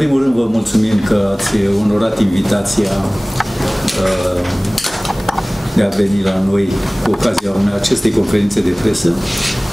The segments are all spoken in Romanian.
În primul rând vă mulțumim că ați onorat invitația uh, de a veni la noi cu ocazia unei acestei conferințe de presă.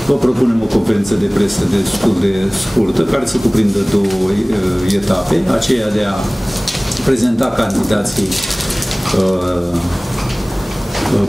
Vă propunem o conferință de presă destul de scurtă, care să cuprindă două uh, etape, aceea de a prezenta candidații uh,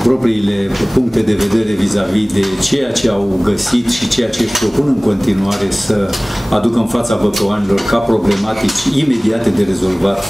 propriile puncte de vedere vis-a-vis -vis de ceea ce au găsit și ceea ce își propun în continuare să aducă în fața băcăoanilor ca problematici imediate de rezolvat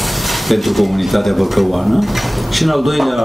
pentru comunitatea băcăoană și în al doilea,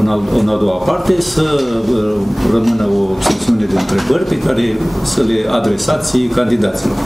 în, al, în a doua parte să rămână o secțiune de întrebări pe care să le adresați candidaților.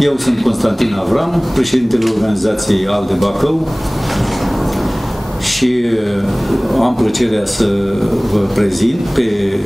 Eu sunt Constantin Avram, președintele organizației ALDE Bacău, și uh, am plăcerea să vă prezint pe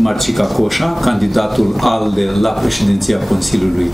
Marcica Coșa, candidatul ALDE la președinția Consiliului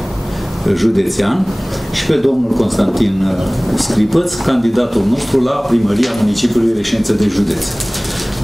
Județean și pe domnul Constantin uh, Scripăț, candidatul nostru la primăria municipiului Reșență de Județ.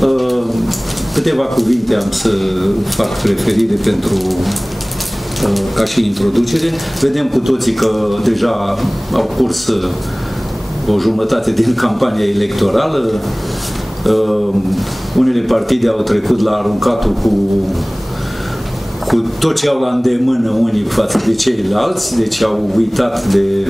Uh, câteva cuvinte am să fac referire pentru ca și introducere. Vedem cu toții că deja au curs o jumătate din campania electorală. Uh, unele partide au trecut la aruncatul cu cu tot ce au la îndemână unii față de ceilalți, deci au uitat de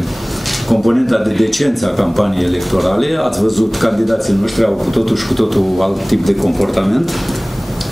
componenta de decență a campaniei electorale. Ați văzut, candidații noștri au cu totul și cu totul alt tip de comportament.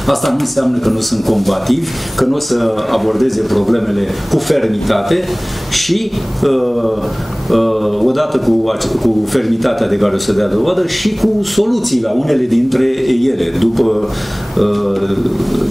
Asta nu înseamnă că nu sunt combativi, că nu o să abordeze problemele cu fermitate și uh, uh, odată cu, cu fermitatea de care o să dea dovadă și cu soluții la unele dintre ele după, uh,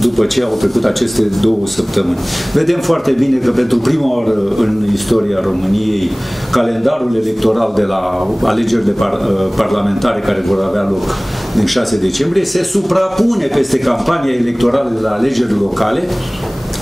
după ce au trecut aceste două săptămâni. Vedem foarte bine că pentru prima oară în istoria României calendarul electoral de la alegerile par, uh, parlamentare care vor avea loc din 6 decembrie se suprapune peste campania electorală de la alegeri locale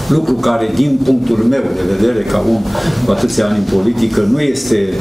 lucru care, din punctul meu de vedere, ca om cu atâția ani în politică, nu este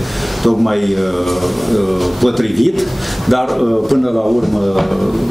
tocmai uh, uh, potrivit, dar uh, până la urmă,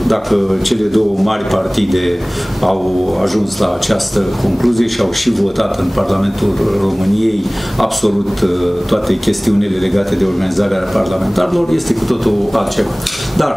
dacă cele două mari partide au ajuns la această concluzie și au și votat în Parlamentul României absolut uh, toate chestiunile legate de organizarea parlamentarilor, este cu totul altceva. Dar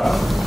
Uh,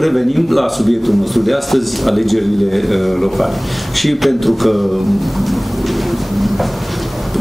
revenim la subiectul nostru de astăzi, alegerile uh, locale. Și pentru că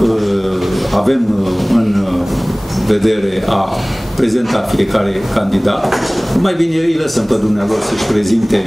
uh, avem în vedere a prezenta fiecare candidat, mai bine îi lăsăm pe dumnealor să-și prezinte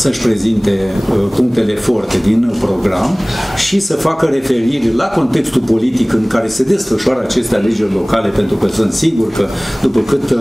să-și prezinte uh, punctele forte din program și să facă referiri la contextul politic în care se desfășoară aceste alegeri locale, pentru că sunt sigur că după cât uh,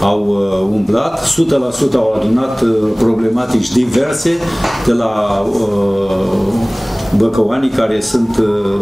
au uh, umblat, 100% au adunat uh, problematici diverse de la uh, băcăoanii care sunt uh,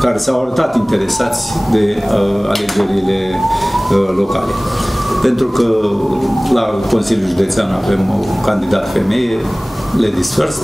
care s-au arătat interesați de uh, alegerile uh, locale pentru că la Consiliul Județean avem o candidat femeie, Ladies First,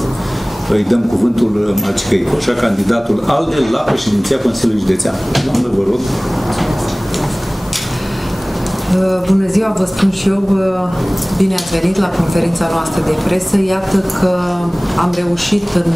îi dăm cuvântul Marcicăi Coșa, candidatul ALDE la președinția Consiliului Județean. Doamnă, vă rog. Bună ziua, vă spun și eu, bine ați venit la conferința noastră de presă. Iată că am reușit în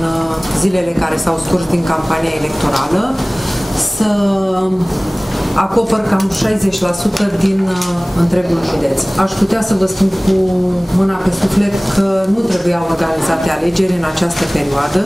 zilele care s-au scurs din campania electorală să acopăr cam 60% din uh, întregul județ. Aș putea să vă spun cu mâna pe suflet că nu trebuia organizate alegeri în această perioadă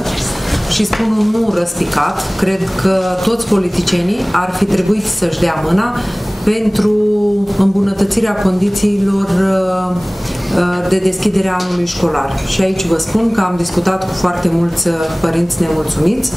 și spun un nu răspicat. Cred că toți politicienii ar fi trebuit să-și dea mâna pentru îmbunătățirea condițiilor uh, uh, de deschidere a anului școlar. Și aici vă spun că am discutat cu foarte mulți uh, părinți nemulțumiți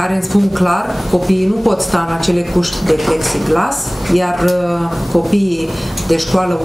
care îmi spun clar, copiii nu pot sta în acele cuști de plexiglas, iar uh, copiii de școală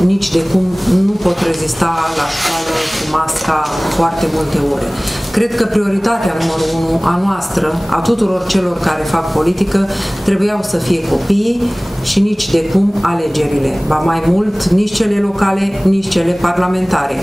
1-4 nici de cum nu pot rezista la școală cu masca foarte multe ore. Cred că prioritatea numărul 1 a noastră, a tuturor celor care fac politică, trebuiau să fie copiii și nici de cum alegerile. Ba mai mult, nici cele locale, nici cele parlamentare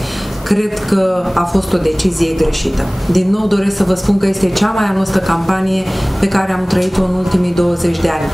cred că a fost o decizie greșită. Din nou doresc să vă spun că este cea mai anostă campanie pe care am trăit-o în ultimii 20 de ani.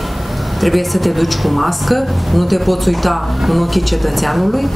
Trebuie să te duci cu mască, nu te poți uita în ochii cetățeanului,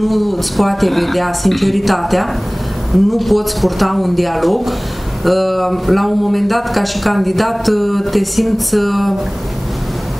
nu îți poate vedea sinceritatea, nu poți purta un dialog, la un moment dat, ca și candidat, te simți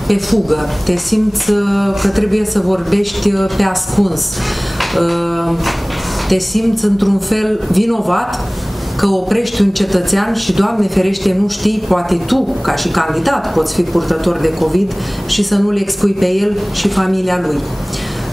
pe fugă, te simți că trebuie să vorbești pe ascuns, te simți într-un fel vinovat că oprești un cetățean și, Doamne ferește, nu știi, poate tu, ca și candidat, poți fi purtător de COVID și să nu le expui pe el și familia lui.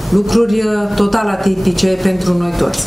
Lucruri uh, total atipice pentru noi toți.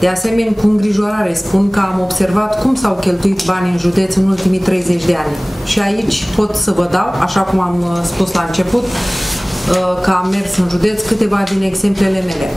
De asemenea, cu îngrijorare spun că am observat cum s-au cheltuit banii în județ în ultimii 30 de ani. Și aici pot să vă dau, așa cum am uh, spus la început, uh, că am mers în județ, câteva din exemplele mele.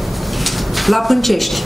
La Pâncești,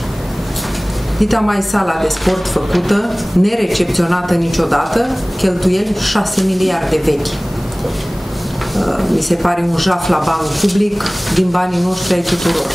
Dita mai sala de sport făcută, nerecepționată niciodată, cheltuieli 6 miliarde vechi. Uh, mi se pare un jaf la banul public din banii noștri ai tuturor.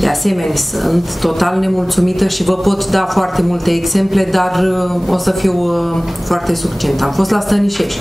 De asemenea, sunt total nemulțumită și vă pot da foarte multe exemple, dar uh, o să fiu uh, foarte succint. Am fost la Stănișești,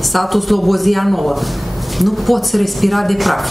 satul Slobozia Nouă. Nu poți respira de praf.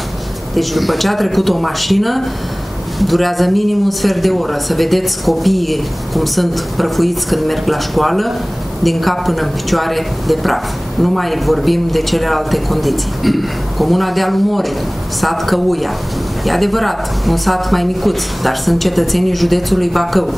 Deci după ce a trecut o mașină, durează minim un sfert de oră să vedeți copiii cum sunt prăfuiți când merg la școală, din cap până în picioare de praf. Nu mai vorbim de celelalte condiții. Comuna de Alumore, sat Căuia. E adevărat, un sat mai micuț, dar sunt cetățenii județului Bacău,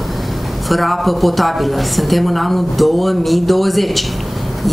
fără apă potabilă. Suntem în anul 2020.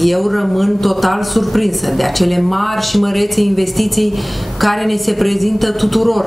Eu rămân total surprinsă de acele mari și mărețe investiții care ne se prezintă tuturor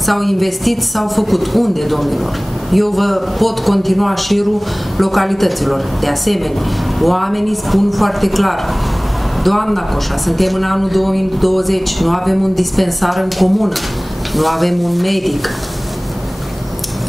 s-au investit, s-au făcut. Unde, domnilor? Eu vă pot continua șirul localităților. De asemenea, oamenii spun foarte clar, Doamna Coșa, suntem în anul 2020, nu avem un dispensar în comună, nu avem un medic.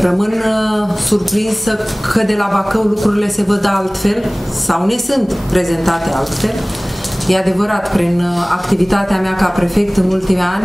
Rămân uh, surprinsă că de la Bacău lucrurile se văd altfel sau ne sunt prezentate altfel. E adevărat, prin uh, activitatea mea ca prefect în ultimii ani,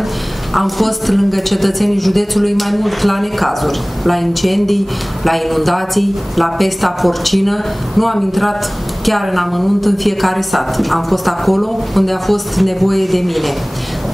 am fost lângă cetățenii județului mai mult la necazuri, la incendii, la inundații, la pesta porcină. Nu am intrat chiar în amănunt în fiecare sat. Am fost acolo unde a fost nevoie de mine.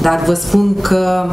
Dar vă spun că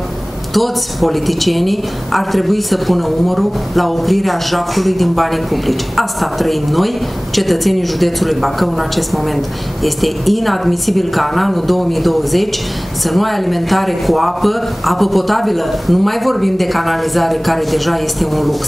toți politicienii ar trebui să pună umărul la oprirea jafului din banii publici. Asta trăim noi, cetățenii județului Bacău în acest moment. Este inadmisibil ca în anul 2020 să nu ai alimentare cu apă, apă potabilă. Nu mai vorbim de canalizare, care deja este un lux.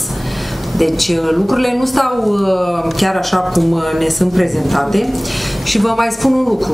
Deci uh, lucrurile nu stau uh, chiar așa cum uh, ne sunt prezentate și vă mai spun un lucru.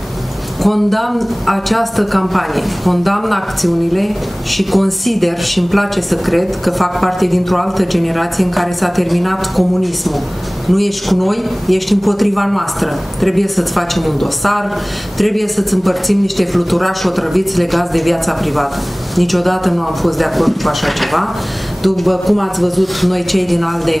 Condamn această campanie, condamn acțiunile și consider și îmi place să cred că fac parte dintr-o altă generație în care s-a terminat comunismul. Nu ești cu noi, ești împotriva noastră. Trebuie să-ți facem un dosar, trebuie să-ți împărțim niște fluturași otrăviți legați de viața privată. Niciodată nu am fost de acord cu așa ceva. După cum ați văzut, noi cei din ALDE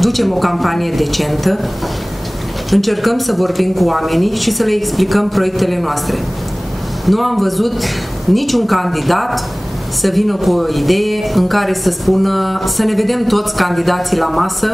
ducem o campanie decentă, Încercăm să vorbim cu oamenii și să le explicăm proiectele noastre. Nu am văzut niciun candidat să vină cu o idee în care să spună să ne vedem toți candidații la masă,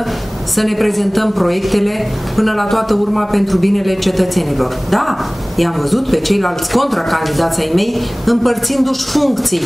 să ne prezentăm proiectele până la toată urma pentru binele cetățenilor. Da, i-am văzut pe ceilalți contracandidații ai mei împărțindu-și funcții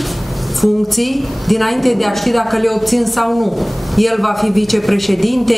funcții dinainte de a ști dacă le obțin sau nu. El va fi vicepreședinte,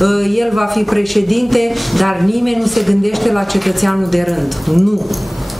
uh, el va fi președinte, dar nimeni nu se gândește la cetățeanul de rând. Nu.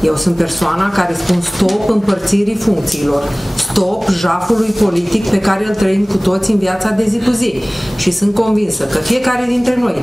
Eu sunt persoana care spun stop împărțirii funcțiilor, stop jafului politic pe care îl trăim cu toți în viața de zi cu zi. Și sunt convinsă că fiecare dintre noi,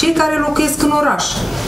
cei care locuiesc în oraș,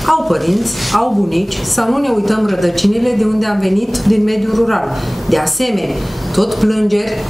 au părinți, au bunici sau nu ne uităm rădăcinile de unde am venit din mediul rural. De asemenea, tot plângeri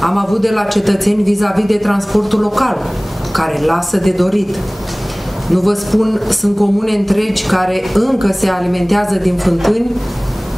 am avut de la cetățeni vis-a-vis -vis de transportul local, care lasă de dorit. Nu vă spun, sunt comune întregi care încă se alimentează din fântâni,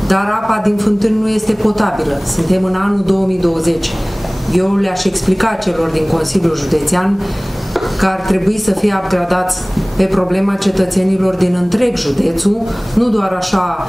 dar apa din fântâni nu este potabilă. Suntem în anul 2020. Eu le-aș explica celor din Consiliul Județean că ar trebui să fie upgradați pe problema cetățenilor din întreg județul, nu doar așa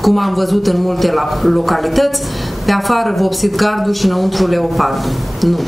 cum am văzut în multe localități, pe afară vopsit gardul și înăuntru leopardul. Nu.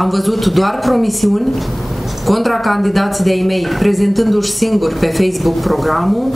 Am văzut doar promisiuni contra candidații de-ai mei, prezentându-și singur pe Facebook programul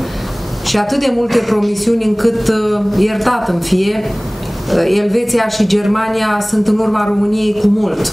și atât de multe promisiuni încât, uh, iertat îmi fie, uh, Elveția și Germania sunt în urma României cu mult.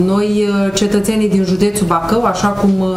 Noi, uh, cetățenii din județul Bacău, așa cum uh,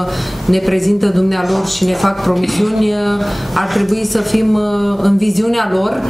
ne prezintă dumnealor și ne fac promisiuni, uh, ar trebui să fim în viziunea lor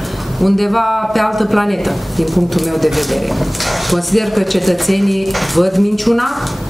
undeva pe altă planetă, din punctul meu de vedere. Consider că cetățenii văd minciuna,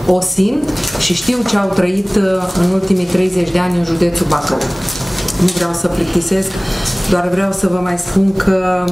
o simt și știu ce au trăit în ultimii 30 de ani în județul Bacău. Nu vreau să plictisesc, doar vreau să vă mai spun că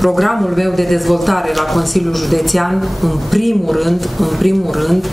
programul meu de dezvoltare la Consiliul Județean, în primul rând, în primul rând,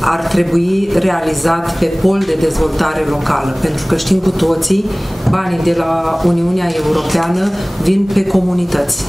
ar trebui realizat pe pol de dezvoltare locală, pentru că știm cu toții, banii de la Uniunea Europeană vin pe comunități,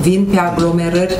vin pe aglomerări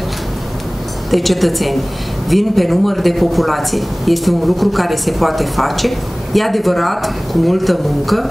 de cetățeni, vin pe număr de populație. Este un lucru care se poate face, e adevărat, cu multă muncă,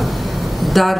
dar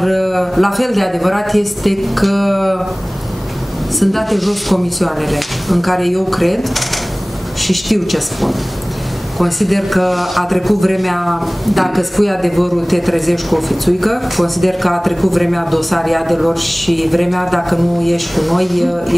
la fel de adevărat este că sunt date jos comisioanele în care eu cred și știu ce spun. Consider că a trecut vremea, dacă spui adevărul, te trezești cu o fițuică. Consider că a trecut vremea dosariadelor și vremea, dacă nu ești cu noi,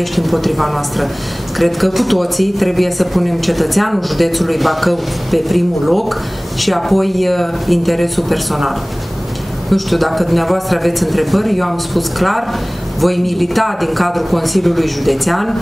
ești împotriva noastră. Cred că cu toții trebuie să punem cetățeanul județului Bacău pe primul loc și apoi uh, interesul personal. Nu știu dacă dumneavoastră aveți întrebări, eu am spus clar, voi milita din cadrul Consiliului Județean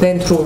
pentru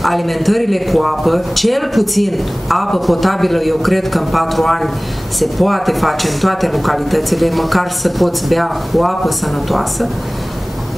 alimentările cu apă, cel puțin apă potabilă, eu cred că în patru ani se poate face în toate localitățile, măcar să poți bea cu apă sănătoasă.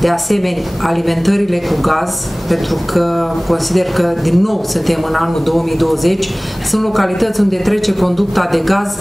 De asemenea, alimentările cu gaz, pentru că consider că din nou suntem în anul 2020, sunt localități unde trece conducta de gaz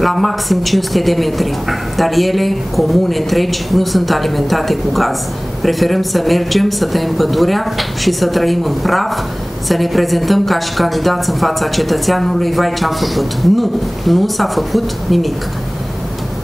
la maxim 500 de metri, dar ele, comune întregi, nu sunt alimentate cu gaz. Preferăm să mergem, să tăiem pădurea și să trăim în praf, să ne prezentăm ca și candidați în fața cetățeanului, vai ce am făcut. Nu, nu s-a făcut nimic.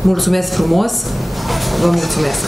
Mulțumesc frumos, vă mulțumesc.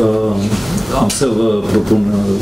Uh, am să vă propun uh,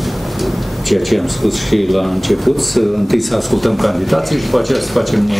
ceea ce am spus și la început, să, întâi să ascultăm candidații și după aceea să facem uh,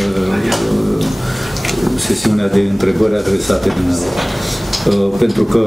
uh, sesiunea de întrebări adresate dumneavoastră. Uh, pentru că,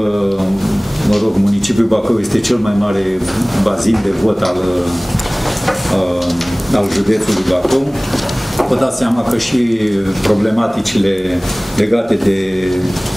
mă rog, municipiul Bacău este cel mai mare bazin de vot al, uh, al județului Bacău vă dați seama că și problematicile legate de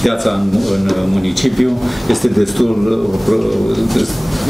viața în, în municipiu este destul,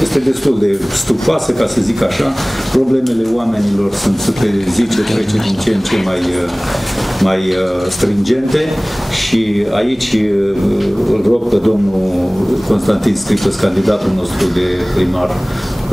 este destul de stufoasă, ca să zic așa. Problemele oamenilor sunt pe zi ce trece din ce în ce mai, mai uh, stringente și aici uh, îl rog pe domnul Constantin Scripăs, candidatul nostru de primar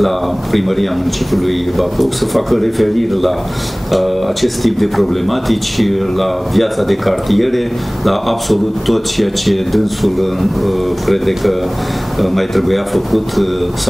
la primăria municipiului Bacău, să facă referire la uh, acest tip de problematici, la viața de cartiere, la absolut tot ceea ce dânsul uh, crede că uh, mai trebuia făcut uh,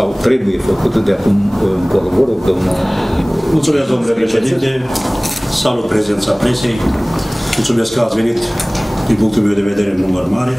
sau trebuie făcut de acum uh, încolo. Vă rog, domnul... Mulțumesc, domnule președinte. Salut prezența presei. Mulțumesc că ați venit din punctul meu de vedere în număr mare.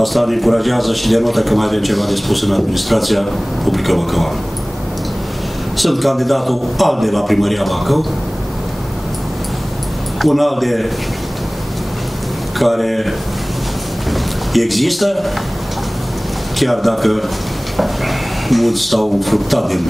Asta ne încurajează și denotă că mai avem ceva de spus în administrația publică bacăuană. Sunt candidatul ALDE la primăria Bacău, un ALDE care există, chiar dacă mulți s-au înfructat din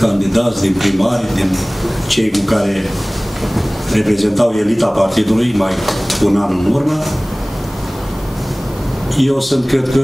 candidați, din primari, din cei cu care reprezentau elita partidului mai un an în urmă. Eu sunt, cred că,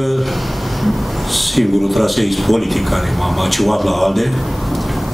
singurul traseist politic care m-a maciuat la ALDE.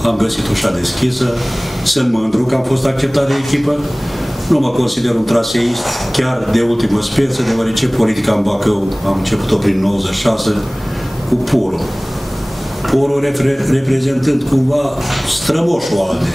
Am găsit ușa deschisă. Sunt mândru că am fost acceptat de echipă. Nu mă consider un traseist chiar de ultimă speță, deoarece politica în Bacău am început-o prin 96 cu purul. Purul repre reprezentând cumva strămoșul ALDE.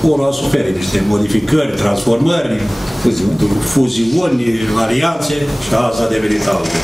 Purul a suferit niște modificări, transformări, fuziuni, fuziuni alianțe și asta a devenit ALDE.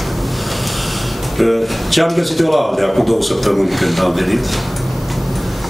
Ce am găsit eu la ALDE acum două săptămâni când am venit?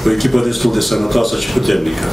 O echipă destul de sănătoasă și puternică.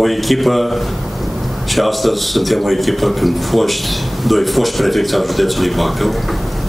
O echipă și astăzi suntem o echipă când foști, doi foști prefecți al județului Bacău,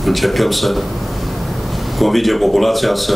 încercăm să convingem populația să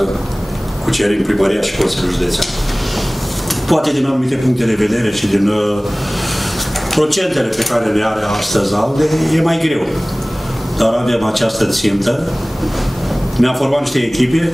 cucerim primăria și Consiliul Județean. Poate din anumite puncte de vedere și din uh, procentele pe care le are astăzi ALDE, e mai greu dar avem această țintă. Ne-am format niște echipe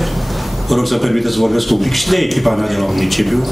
Vă rog să permiteți să vorbesc un pic și de echipa mea de la municipiu.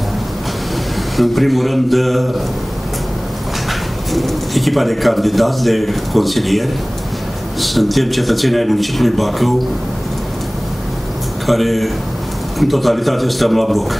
În primul rând, echipa de candidați, de consilieri. Suntem cetățenii ai municipiului Bacău, care în totalitate stăm la bloc.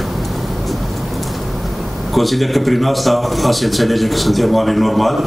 Consider că prin asta a se înțelege că suntem oameni normali,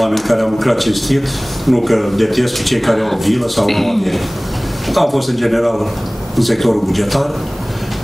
oameni care au lucrat cinstit, nu că detest pe cei care au vilă sau au avere. Am fost în general în sectorul bugetar,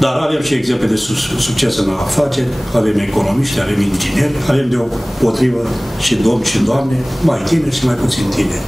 dar avem și exemple de succes în afaceri, avem economiști, avem ingineri, avem de potrivă și domni și doamne, mai tineri și mai puțin tineri.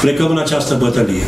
Plecăm în această bătălie.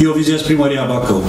Eu vizez primăria Bacău.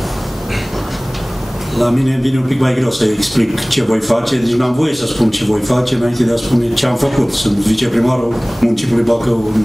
La mine vine un pic mai greu să explic ce voi face, deci n-am voie să spun ce voi face înainte de a spune ce am făcut. Sunt viceprimarul municipiului Bacău în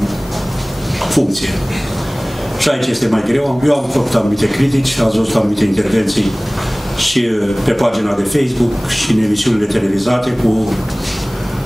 funcție. Și aici este mai greu. Eu am făcut anumite critici, ați văzut anumite intervenții și uh, pe pagina de Facebook și în emisiunile televizate cu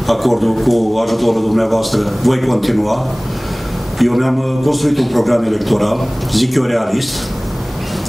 acordul, cu ajutorul dumneavoastră. Voi continua. Eu mi-am uh, construit un program electoral, zic eu realist,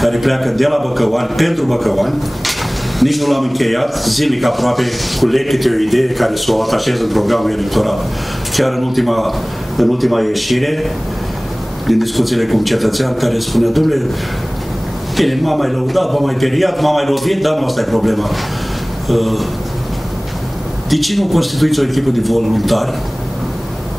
care pleacă de la Băcăoani pentru Băcăoani. Nici nu l-am încheiat, zilnic aproape, cu câte o idee care să o atașez în programul electoral. Chiar în ultima, în ultima ieșire, din discuțiile cu un cetățean care spunea, domnule, bine, m-a mai lăudat, m-a mai periat, m-a mai lovit, dar nu asta e problema. Uh, de ce nu constituiți o echipă de voluntari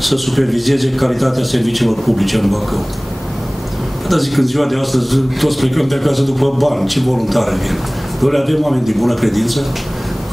să supervizeze calitatea serviciilor publice în Bacău? Păi da, zic, în ziua de astăzi toți plecăm de acasă după bani, ce voluntari vin? Noi avem oameni de bună credință,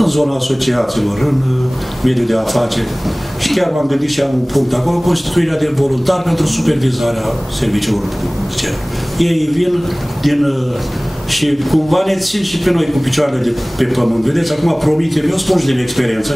în zona asociațiilor, în uh, mediul de afaceri. Și chiar m-am gândit și am un punct acolo, constituirea de voluntari pentru supervizarea serviciilor publice. Ei vin din uh, și cumva ne țin și pe noi cu picioarele de pe pământ. Vedeți, acum promitem, eu spun și din experiență,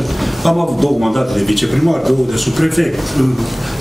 am avut două mandate de viceprimar, două de subprefect, uh,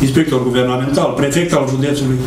inspector guvernamental, prefect al județului.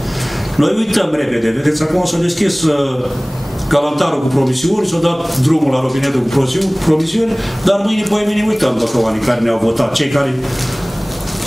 Noi uităm repede, vedeți, acum o să deschis uh, calantarul cu promisiuni, s-a dat drumul la robinetul cu promisiuni, dar mâine, poi mâine uităm băcăoanii care ne-au votat, cei care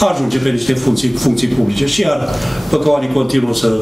ajunge pe niște funcții, funcții publice. Și iar băcăoanii continuă să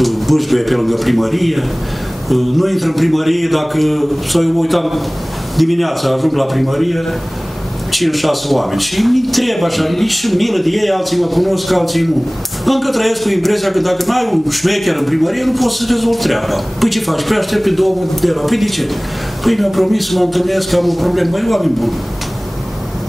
uh, bâșbuie pe lângă primărie, uh, nu intră în primărie dacă să uităm dimineața, ajung la primărie, 5-6 oameni. Și îmi întreb așa, nici și milă de ei, alții mă cunosc, alții nu. Încă trăiesc cu impresia că dacă n-ai un șmecher în primărie, nu poți să rezolvi treaba. Păi ce faci? Păi aștept pe două de la. Păi de ce? Păi mi-au promis să mă întâlnesc, că am o problemă. Băi, oameni buni.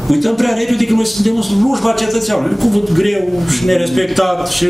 Uităm prea repede că noi suntem în slujba cetățeanului. Cuvânt greu și nerespectat și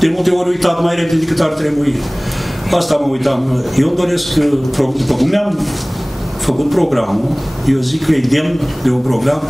de multe ori uitat mai repede decât ar trebui. Asta mă uitam. Eu doresc, după cum mi-am făcut programul, eu zic că e demn de un program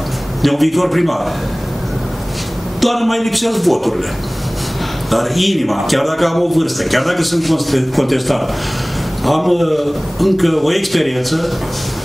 de un viitor primar. Doar mai lipsesc voturile. Dar inima, chiar dacă am o vârstă, chiar dacă sunt contestat, am uh, încă o experiență și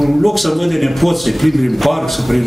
în loc să văd de nepoți, să-i plimb prin parc, să, prin,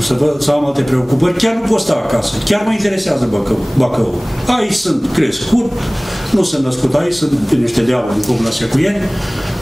să, văd, să am alte preocupări, chiar nu pot sta acasă. Chiar mă interesează Bacău. Bacău. Aici sunt crescut, nu sunt născut aici, sunt pe niște dealuri din Comuna Secuieni,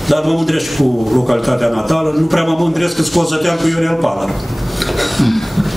dar mă mândresc cu localitatea natală, nu prea mă mândresc că scot cu Ionel Palar.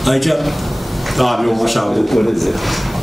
Aici am eu așa,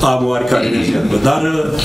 am oarecare rezervă. Dar uh,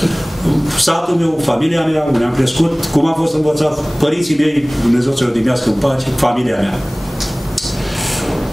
satul meu, familia mea, unde am crescut, cum am fost învățat, părinții mei, Dumnezeu să-i odihnească în pace, familia mea.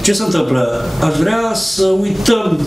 Ce se întâmplă? Aș vrea să uităm,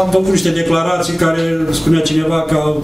am făcut niște declarații care spunea cineva că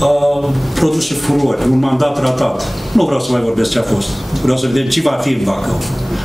a produs și furori, un mandat ratat. Nu vreau să mai vorbesc ce a fost. Vreau să vedem ce va fi în Bacău.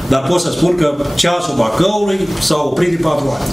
Dar pot să spun că ceasul Bacăului s-a oprit de patru ani.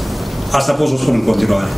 Asta pot să o spun în continuare.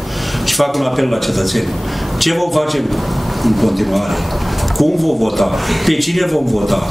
Și fac un apel la cetățeni. Ce vom face în continuare? Cum vom vota? Pe cine vom vota?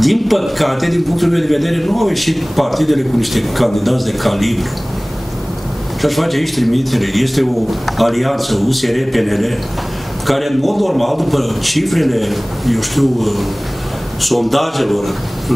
Din păcate, din punctul meu de vedere, nu au ieșit partidele cu niște candidați de calibru. Și aș face aici trimitere. Este o alianță USR-PNL care, în mod normal, după cifrele, eu știu, sondajelor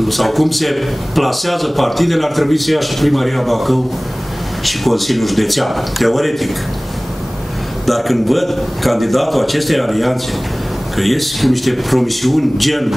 sau cum se plasează partidele, ar trebui să ia și primăria Bacău și Consiliul Județean, teoretic. Dar când văd candidatul acestei alianțe că ies cu niște promisiuni gen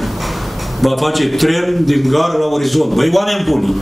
va face tren din gară la orizont. Băi, oameni buni,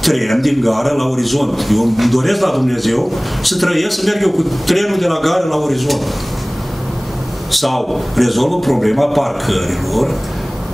tren din gară la orizont. Eu îmi doresc la Dumnezeu să trăiesc, să merg eu cu trenul de la gară la orizont. Sau rezolvă problema parcărilor,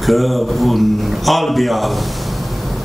că în Albia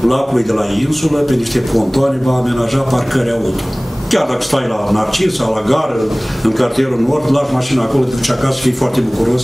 lacului de la insulă, pe niște pontoane, va amenaja parcări auto. Chiar dacă stai la Narcisa, la gară, în cartierul Nord, lași mașina acolo, te duci acasă, fii foarte bucuros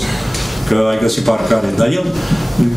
că ai găsit parcare. Dar el,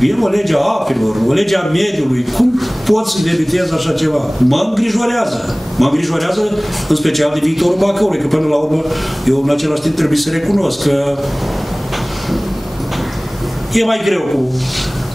e o lege a apelor, o lege a mediului. Cum poți să debitezi așa ceva? Mă îngrijorează. Mă îngrijorează în special de viitorul Bacăului, că până la urmă eu în același timp trebuie să recunosc că e mai greu cu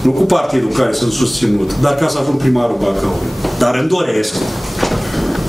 nu cu partidul care sunt susținut, dar ca să ajung primarul Bacăului. Dar îmi doresc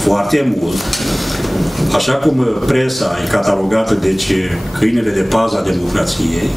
foarte mult, așa cum presa e catalogată, deci câinele de pază a democrației,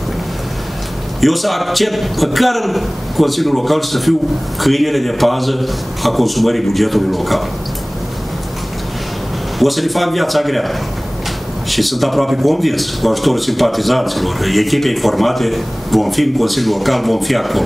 eu să accept, măcar în Consiliul Local, să fiu câinele de pază a consumării bugetului local. O să ne fac viața grea. Și sunt aproape convins, cu ajutorul simpatizanților, echipei formate, vom fi în Consiliul Local, vom fi acolo.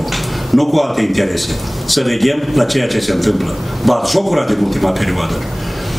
Nu cu alte interese. Să vedem la ceea ce se întâmplă. Bat jocura de ultima perioadă.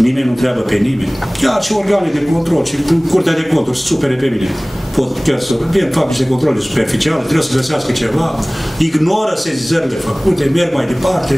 Nimeni nu întreabă pe nimeni. Chiar și organe de control, și curtea de conturi se supere pe mine. Pot chiar să vin, fac niște controle superficiale, trebuie să găsească ceva, ignoră sezizările făcute, merg mai departe,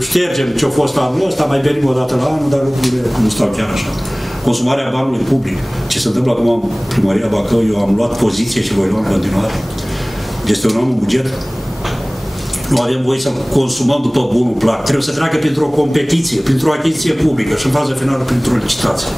ștergem ce-a fost anul ăsta, mai venim o dată la anul, dar lucrurile nu stau chiar așa. Consumarea banului public. Ce se întâmplă acum în primăria Bacău, eu am luat poziție și voi lua în continuare. Gestionăm un buget nu avem voie să consumăm după bunul plac. Trebuie să treacă printr-o competiție, printr-o achiziție publică și în fază finală printr-o licitație.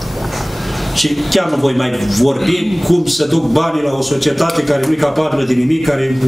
Și chiar nu voi mai vorbi cum se duc banii la o societate care nu e capabilă de nimic, care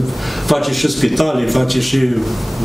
face și spitale, face și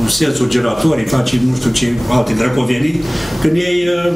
sensuri giratorii, face nu știu ce alte drăcovenii, când ei uh,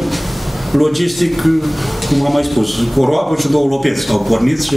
logistic, uh, cum am mai spus, cu o roapă și două lopeți au pornit și...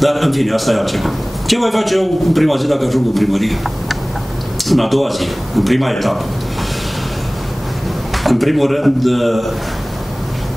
Dar, în fine, asta e altceva. Ce voi face eu în prima zi dacă ajung în primărie? În a doua zi, în prima etapă. În primul rând, uh,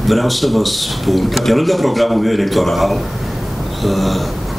vreau să vă spun că pe lângă programul meu electoral, uh,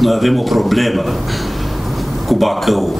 noi avem o problemă cu Bacău.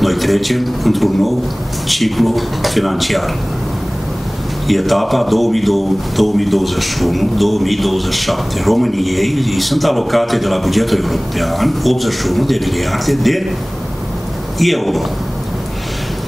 Noi trecem într-un nou ciclu financiar. Etapa 2021-2027. României îi sunt alocate de la bugetul european 81 de miliarde de euro.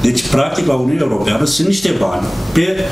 Deci, practic, la Uniunea Europeană sunt niște bani pe,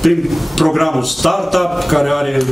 prin programul Startup, care are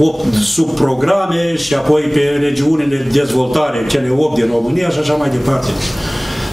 8 subprograme și apoi pe regiunile de dezvoltare, cele 8 din România și așa mai departe.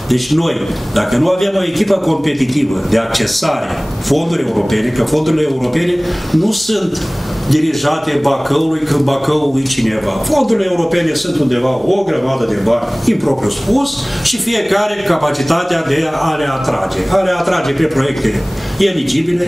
Deci noi, dacă nu avem o echipă competitivă de accesare fonduri europene, că fondurile europene nu sunt dirijate Bacăului când Bacăul e cineva. Fondurile europene sunt undeva o grămadă de bani, impropriu spus, și fiecare capacitatea de a le atrage. A le atrage pe proiecte eligibile,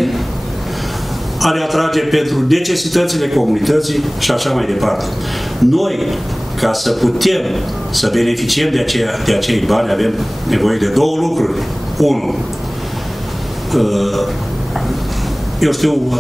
a le atrage pentru necesitățile comunității și așa mai departe. Noi, ca să putem să beneficiem de, aceea, de acei bani, avem nevoie de două lucruri. Unu, uh, eu știu, uh,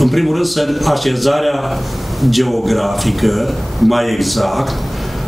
în primul rând, așezarea geografică, mai exact,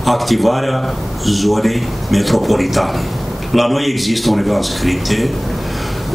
activarea zonei metropolitane. La noi există undeva înscripte,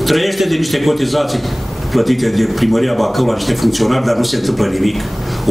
trăiește de niște cotizații plătite de primăria Bacău la niște funcționari, dar nu se întâmplă nimic.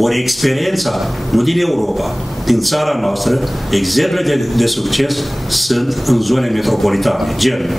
Ori experiența, nu din Europa, din țara noastră, exemple de, de succes sunt în zone metropolitane, gen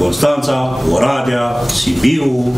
Constanța, Oradea, Sibiu,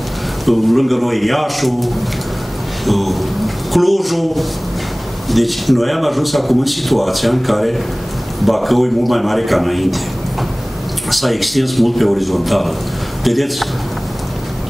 lângă noi Iașu, Clujul. Deci noi am ajuns acum în situația în care Bacău e mult mai mare ca înainte. S-a extins mult pe orizontală. Vedeți,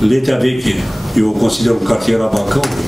Letea Veche, eu o consider un cartier al Bacăului.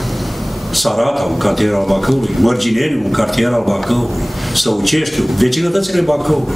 Sarata, un cartier al Bacăului. Mărgineniu, un cartier al Bacăului. Săuceștiu, vecinătățile Bacăului.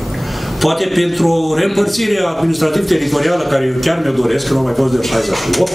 Poate pentru o reîmpărțire administrativ-teritorială, care eu chiar mi-o doresc, că nu mai fost de 68,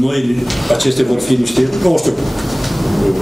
noi, acestea vor fi niște, nu știu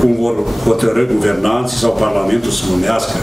cum vor hotărâ guvernanții sau Parlamentul să numească,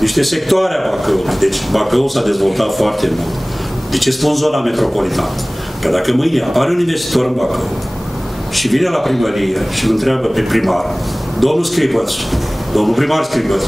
niște sectoare a Bacăului. Deci Bacăul s-a dezvoltat foarte mult. De ce spun zona metropolitană? Că dacă mâine apare un investitor în Bacău și vine la primărie și îl întreabă pe primar, domnul Scripăț, domnul primar Scripăț,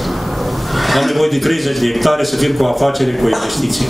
am nevoie de 30 de hectare să vin cu o afacere, cu o investiție.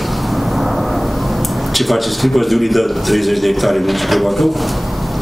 Ce face Scripăț de unii dă 30 de hectare în pe Bacău?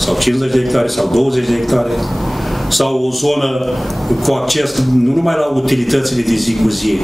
Sau 50 de hectare? Sau 20 de hectare? sau o zonă cu acces nu numai la utilitățile de zi cu zi,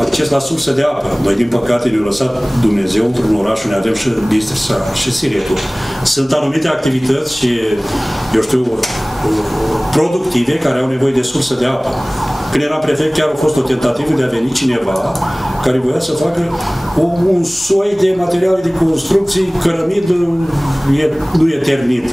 acces la sursă de apă. Noi, din păcate, ne-a lăsat Dumnezeu într-un oraș unde avem și Bistrița și Siretul. Sunt anumite activități și, eu știu, productive care au nevoie de sursă de apă. Când era prefect, chiar a fost o tentativă de a veni cineva care voia să facă un soi de materiale de construcții, cărămid, e, nu e ternit,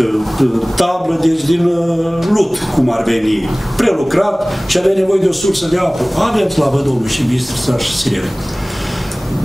tablă, deci din uh, lut, cum ar veni, prelucrat și avea nevoie de o sursă de apă. Avem, slavă Domnului, și Bistrița și Sirene.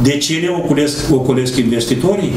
De ce ne oculesc, oculesc investitorii?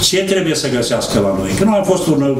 Ce trebuie să găsească la noi? Că noi am fost un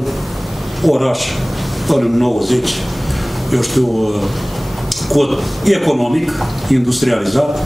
oraș până în 90, eu știu, uh, cod economic, industrializat,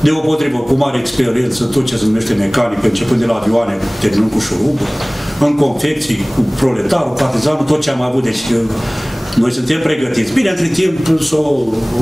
deopotrivă cu mare experiență tot ce se numește mecanică, începând de la avioane, terminând cu șurubă, în confecții, cu proletarul, partizanul, tot ce am avut. Deci noi suntem pregătiți. Bine, între timp s-o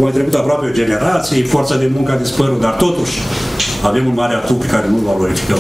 mai trecut aproape o generație, forța de muncă a dispărut, dar totuși avem un mare atu pe care nu-l valorificăm.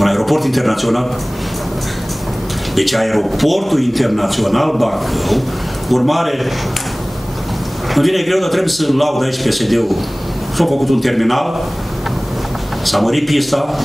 Un aeroport internațional. Deci aeroportul internațional Bacău, urmare îmi vine greu, dar trebuie să laud aici PSD-ul. S-a făcut un terminal, s-a mărit pista,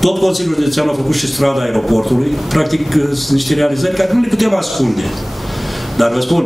tot Consiliul Județean a făcut și strada aeroportului. Practic, sunt niște realizări care nu le putem ascunde. Dar vă spun,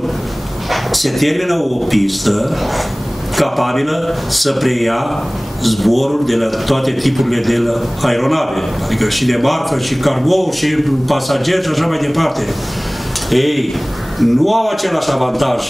se termină o pistă capabilă să preia zboruri de la toate tipurile de la aeronave, adică și de marfă, și cargo, și pasageri și așa mai departe. Ei, nu au același avantaj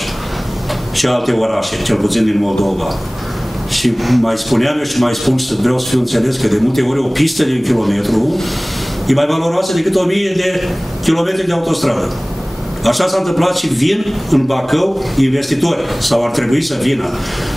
și alte orașe, cel puțin din Moldova. Și mai spuneam eu și mai spun să vreau să fiu înțeles că de multe ori o pistă de un kilometru e mai valoroasă decât o mie de kilometri de autostradă. Așa s-a întâmplat și vin în Bacău investitori, sau ar trebui să vină.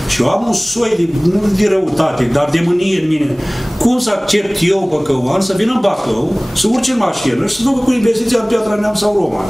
Și eu am un soi de, nu de răutate, dar de mânie în mine. Cum să accept eu, Bacăuan, să vin în Bacău, să urce în mașină și să ducă cu investiția în Piatra Neamț sau Roma?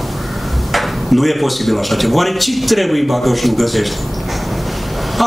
Nu e posibil așa ceva. Oare ce trebuie în Bacău și nu găsește?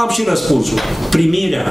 Am și răspunsul. Primirea.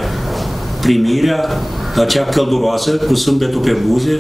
Primirea aceea călduroasă, cu sâmbetul pe buze,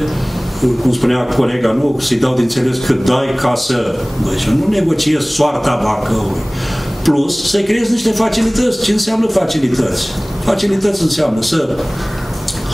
cum spunea colega, nu, să-i dau de înțeles că dai ca să... Deci nu negociez soarta Bacăului. Plus, să creezi niște facilități. Ce înseamnă facilități? Facilități înseamnă să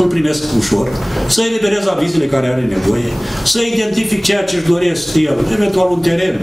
îl primesc ușor, să eliberez avizele care are nevoie, să identific ceea ce își doresc el, eventual un teren,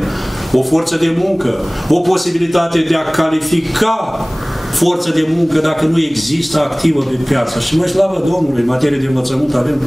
o forță de muncă, o posibilitate de a califica forță de muncă dacă nu există activă pe piață. Și mai slavă Domnului, în materie de învățământ avem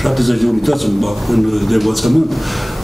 70 de unități în, în, de învățământ,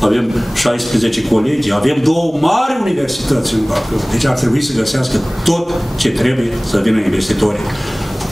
avem 16 colegi, avem două mari universități în Bacău. Deci ar trebui să găsească tot ce trebuie să vină investitorii.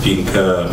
Fiindcă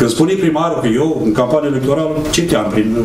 când spune primarul că eu, în campanie electorală, citeam prin uh,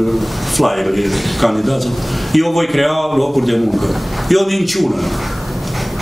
flyerile candidații, eu voi crea locuri de muncă. E o minciună.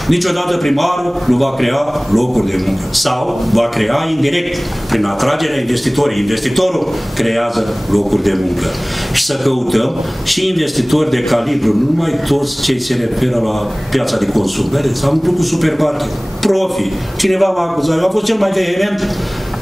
Niciodată primarul nu va crea locuri de muncă. Sau va crea indirect, prin atragerea investitorii. Investitorul creează locuri de muncă. Și să căutăm și investitori de calibru, nu numai toți cei se referă la piața de consum. Vedeți, am umplut cu supermarket, profi. Cineva m-a acuzat, eu am fost cel mai vehement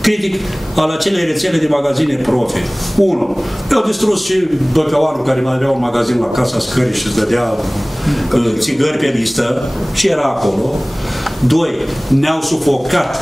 critic al acelei rețele de magazine profi. Unu, au distrus și Băcăoanul care mai avea un magazin la Casa Scării și îți dădea uh, țigări pe listă și era acolo. Doi, ne-au sufocat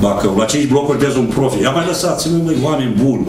Bacău, la acești blocuri de un profi. Ia mai lăsați-mă, măi, oameni buni.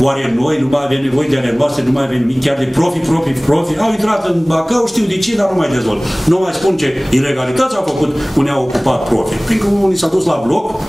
Oare noi nu mai avem nevoie de ale noastre, nu mai avem nimic, chiar de profi, profi, profi, au intrat în Bacău, știu de ce, dar nu mai dezvolt. Nu mai spun ce ilegalități au făcut unde au ocupat profi. Pentru că unii s-au dus la bloc,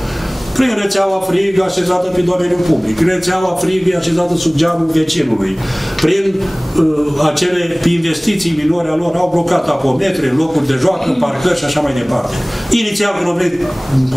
prin rețeaua frig așezată pe domeniul public, rețeaua frig așezată sub geamul vecinului, prin uh, acele investiții minore a lor, au blocat apometre, locuri de joacă, parcări și așa mai departe. Inițial, când au venit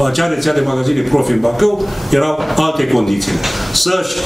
acea rețea de magazine profi în Bacău, erau alte condiții. Să-și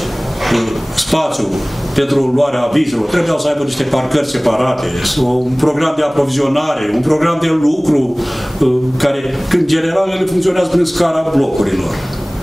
uh, spațiul pentru luarea avizelor, trebuiau să aibă niște parcări separate, un program de aprovizionare, un program de lucru uh, care, în general, ele funcționează prin scara blocurilor.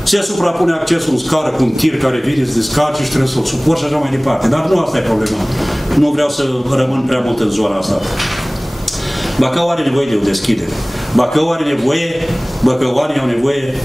Se suprapune accesul în scară cu un tir care vine, să descarci și trebuie să-l suport și așa mai departe. Dar nu asta e problema. Nu vreau să rămân prea mult în zona asta. Bacău are nevoie de o deschidere. Bacău are nevoie, băcăoanii au nevoie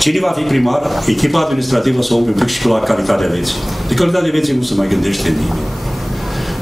Cine va fi primar, echipa administrativă să o un pic și la calitatea vieții. De calitatea vieții nu se mai gândește nimeni.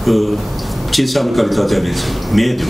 Uh, ce înseamnă calitatea vieții? Mediu.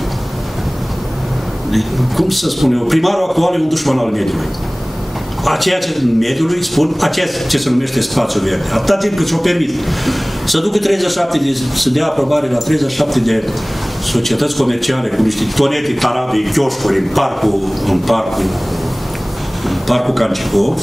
cum să spun eu, primarul actual e un dușman al mediului. Aceea ce mediului spun, aceea ce se numește spațiu verde. Atâta timp cât și-o permit. Să ducă 37 de, să dea aprobare la 37 de societăți comerciale cu niște tonete, tarabii, chioșcuri în parcul, în parcul, în parcul Cancicov,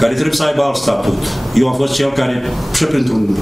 care trebuie să aibă alt statut. Eu am fost cel care, și printr-un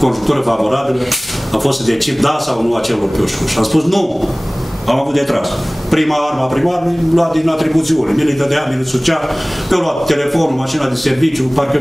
conjunctură favorabilă, a fost să decid da sau nu acelor chioșcuri. Și am spus nu, am avut de tras. Prima arma primarului lua din atribuțiune. Mi le dădea, mi le sucea, pe luat telefonul, mașina de serviciu, parcă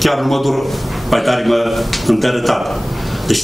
chiar nu mă dur, mai tare mă întărătat. Deci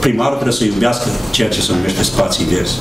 primarul trebuie să iubească ceea ce se numește spații verzi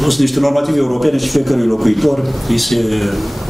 sunt niște normative europene și fiecărui locuitor îi se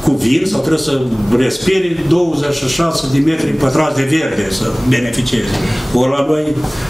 cuvin sau trebuie să respire 26 de metri pătrați de verde să beneficieze. Ori la noi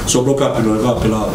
s-au blocat pe undeva pe la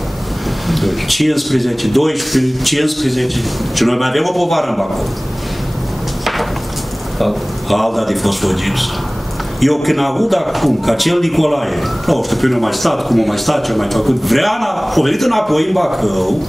15, 12, 15 și noi mai avem o povară în Bacău. Alda de fosfogips. Eu când aud acum că acel Nicolae, nu știu, pe nu mai stat, cum a mai stat, ce a mai făcut, vrea, a venit înapoi în Bacău,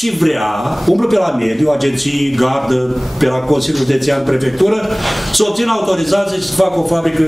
și vrea, umblă pe la mediu, agenții, gardă, pe la Consiliul Județean, prefectură, să obțină autorizație și să facă o fabrică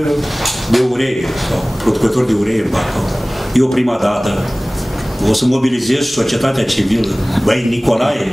de uree sau producători de uree în Bacău. Eu prima dată o să mobilizez societatea civilă. Băi, Nicolae,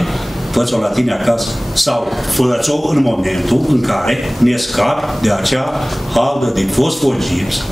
fă-ți-o la tine acasă. Sau fă-ți-o în momentul în care ne scap de acea haldă de fosfogips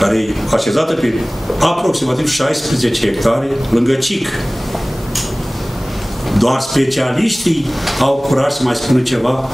care e așezată pe aproximativ 16 hectare lângă Cic, doar specialiștii au curaj să mai spună ceva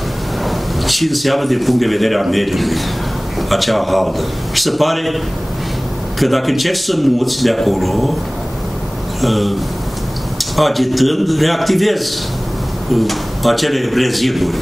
și înseamnă din punct de vedere al mediului acea haldă. Și se pare că dacă încerci să muți de acolo, uh, agitând, reactivezi uh, acele reziduri.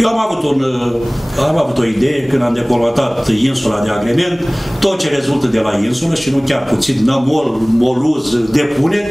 Eu am avut, un, uh, am avut o idee când am decolmatat insula de agrement, tot ce rezultă de la insulă și nu chiar puțin nămol, moluz, depune,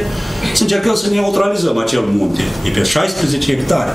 să încercăm să neutralizăm acel munte. E pe 16 hectare.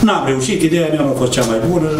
N-am reușit, ideea mea a fost cea mai bună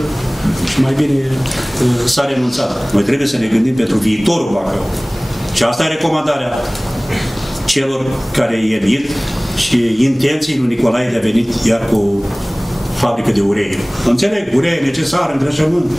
și mai bine uh, s-a renunțat. Noi trebuie să ne gândim pentru viitorul Bacău. Și asta e recomandarea celor care emit și intenții lui Nicolae de a venit iar cu fabrică de urei. Înțeleg, urei e necesar, îngrășământ.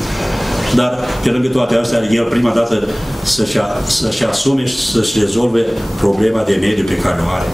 Dar, pe lângă toate astea, el prima dată să-și, să asume și să-și rezolve problema de mediu pe care o are.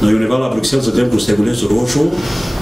Noi undeva la Bruxelles să dăm cu stegulețul roșu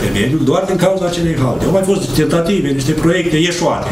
pe mediu doar din cauza acelei halde. Au mai fost tentative, niște proiecte ieșoate.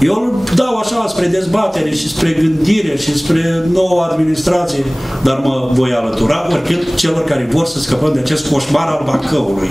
Eu îl dau așa spre dezbatere și spre gândire și spre nouă administrație, dar mă voi alătura oricât celor care vor să scăpăm de acest coșmar al Bacăului.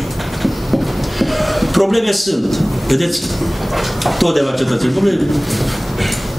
Probleme sunt. Vedeți, tot de la cetățeni. Probleme,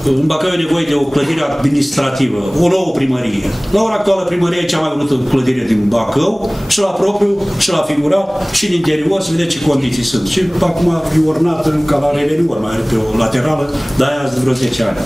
în Bacău e nevoie de o clădire administrativă, o nouă primărie. La ora actuală primăria e cea mai vânută clădire din Bacău, și la propriu, și la figurat, și în interior, să vedeți ce condiții sunt. Și acum e ornată ca la revenior, mai are pe o laterală, dar aia de vreo 10 ani.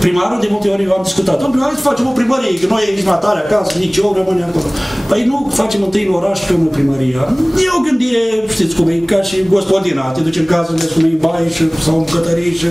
Primarul de multe ori am discutat, domnule, hai să facem o primărie, că noi e nici matare acasă, nici eu rămâne acolo. Păi nu facem întâi în oraș că o primăria. E o gândire, știți cum e, ca și gospodina, te duci în casă, vezi cum e în baie și, sau în cătării și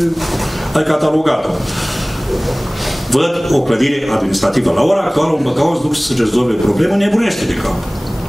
ai catalogat-o. Văd o clădire administrativă. La ora actuală, un băcaos duc să rezolve probleme, nebunește de cap.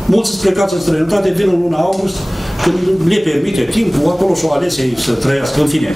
Mulți sunt plecați în străinătate, vin în luna august, când le permite timpul, acolo și-o alese să trăiască, în fine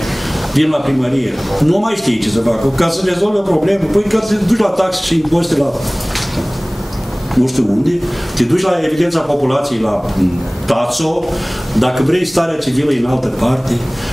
vin la primărie, nu mai știi ce să facă. Ca să rezolve probleme, păi ca să te duci la taxe și impozite la nu știu unde, te duci la evidența populației la TASO, dacă vrei starea civilă în altă parte,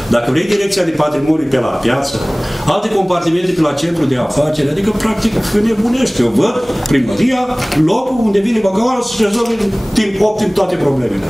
dacă vrei direcția de patrimoniu pe la piață, alte compartimente pe la centru de afaceri, adică practic nebunește. Eu văd primăria, locul unde vine băgăoară să rezolve în timp optim toate problemele.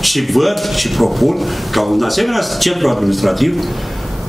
Și văd și propun ca un asemenea centru administrativ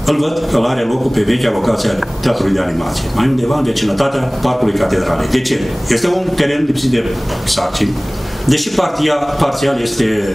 îl văd că îl are locul pe vechea locație a Teatrului de Animație, mai undeva în vecinătatea Parcului Catedralei. De ce? Este un teren lipsit de sarcini, deși partia, parțial este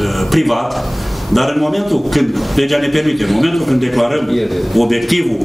uh, privat, dar în momentul când legea ne permite, în momentul când declarăm obiectivul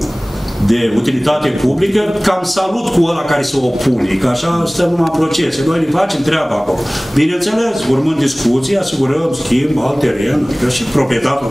de utilitate publică, cam salut cu ăla care se opune, că așa stăm numai procese. Noi ne facem treaba acolo. Bineînțeles, urmând discuții, asigurăm schimb, alt teren, adică și proprietatea,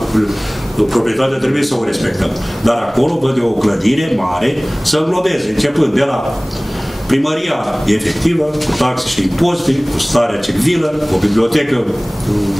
proprietatea trebuie să o respectăm. Dar acolo văd o clădire mare să înglobeze, începând de la primăria efectivă, cu taxe și impozite, cu starea civilă, cu o bibliotecă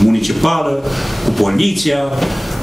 municipală, cu poliția,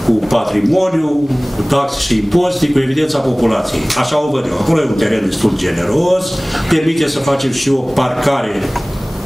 cu patrimoniu, cu taxe și impozite, cu evidența populației. Așa o văd eu. Acolo e un teren destul generos, permite să facem și o parcare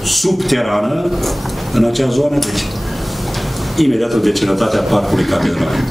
subterană în acea zonă, deci imediat în vecinătatea Parcului Catedralei.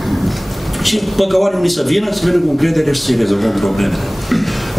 Și băcăoanii unii să vină, să vină cu încredere și să-i rezolvăm problemele.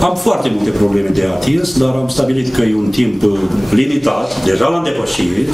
Am foarte multe probleme de atins, dar am stabilit că e un timp uh, limitat, deja l-am depășit.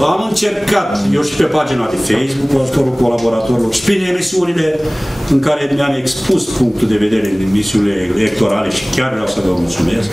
Am încercat, eu și pe pagina de Facebook, cu ajutorul colaboratorilor și prin emisiunile în care mi-am expus punctul de vedere în emisiunile electorale și chiar vreau să vă mulțumesc.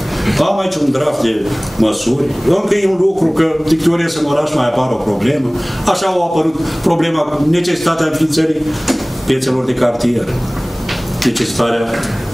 Am aici un draft de măsuri. Încă e un lucru că dictoresc în oraș mai apare o problemă. Așa au apărut problema cu necesitatea înființării piețelor de cartier necesitarea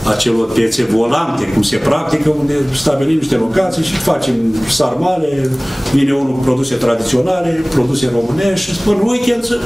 acelor piețe volante, cum se practică, unde stabilim niște locații și facem sarmale, vine unul cu produse tradiționale, produse românești și spun weekend să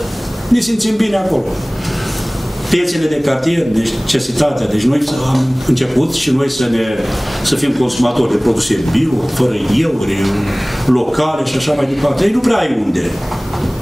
ne simțim bine acolo. Piețele de cartier, deci necesitatea. Deci noi am început și noi să, ne, să fim consumatori de produse bio, fără euri, locale și așa mai departe. Ei nu prea ai unde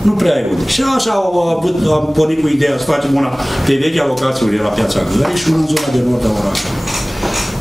nu prea ai unde. Și așa am, avut, am pornit cu ideea să facem una pe vechea locație unde era piața Gării și una în zona de nord a orașului.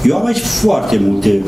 Eu am aici foarte multe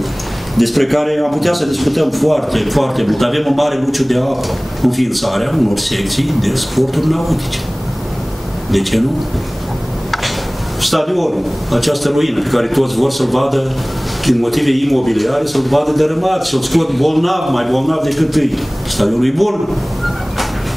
despre care am putea să discutăm foarte, foarte mult. Avem un mare luciu de apă, înființarea unor secții de sporturi nautice. De ce nu? Stadionul, această ruină pe care toți vor să-l vadă din motive imobiliare, să-l vadă dărâmat, să-l scot bolnav, mai bolnav decât îi. Stadionul e bun,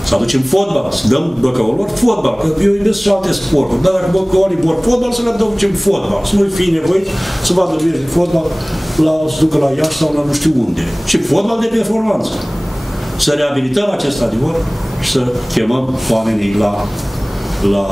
să aducem fotbal, să dăm băcăurilor fotbal, că eu iubesc și alte sporturi, dar dacă băcăurii vor fotbal, să le aducem fotbal, să nu fie nevoie să vadă meci de fotbal, la, să ducă la Iași sau la nu știu unde. Și fotbal de performanță. Să reabilităm acest stadion și să chemăm oamenii la, la,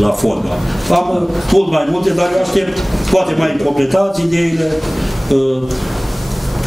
la fotbal. Am mult mai multe, dar eu aștept poate mai completați ideile.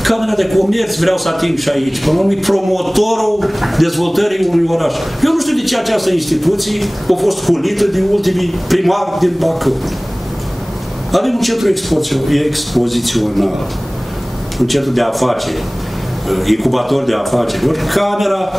Uh, Camera de Comerț vreau să ating și aici, până la promotorul dezvoltării unui oraș. Eu nu știu de ce această instituție a fost hulită de ultimii primari din Bacău. Avem un centru expozițional, un centru de afaceri, uh, incubator de afaceri. Camera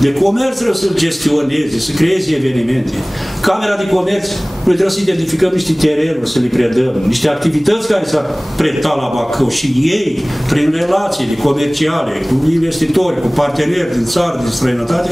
de comerț trebuie să gestioneze, să creeze evenimente. Camera de comerț, noi trebuie să identificăm niște terenuri, să le predăm, niște activități care s-ar preta la Bacău și ei, prin relațiile comerciale, cu investitori, cu parteneri din țară, din străinătate,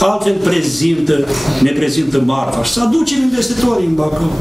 altfel prezintă, ne prezintă marfa și să aducem investitorii în Bacău.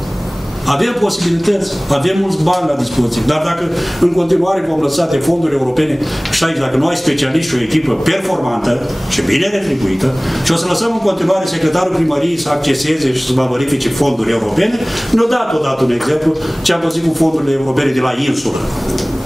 Avem posibilități, avem mulți bani la dispoziție, dar dacă în continuare vom lăsa de fonduri europene și aici, dacă nu ai specialiști și o echipă performantă și bine retribuită și o să lăsăm în continuare secretarul primăriei să acceseze și să valorifice fonduri europene, ne-a dat odată un exemplu ce am văzut cu fondurile europene de la insulă,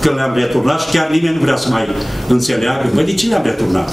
când le-am returnat și chiar nimeni nu vrea să mai înțeleagă, băi, de ce le-am returnat?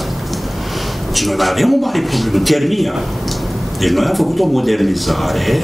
Și noi mai avem o mare problemă, termia. Deci noi am făcut o modernizare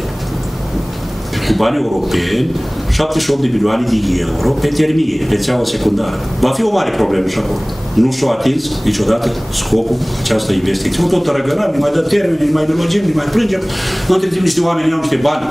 cu bani europeni 78 de milioane de euro pe termie, rețeaua secundară. Va fi o mare problemă și acolo. Nu și-o atins niciodată scopul această investiție. Tot tărăgărăm, ne mai dă termeni, ne mai delogim, ne mai plângem. Între timp niște oameni au niște bani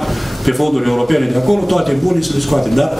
pe fonduri europene de acolo, toate bune să le scoatem. Dar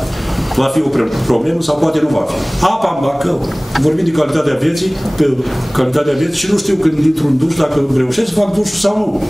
va fi o problemă sau poate nu va fi. Apa în Bacău. Vorbim de calitatea vieții, pe calitatea vieții și nu știu când dintr-un duș dacă reușesc să fac dușul sau nu.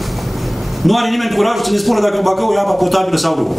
Nu are nimeni curajul să ne spună dacă Bacău e apa potabilă sau nu.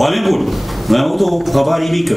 Oameni buni, noi am avut o avarie mică.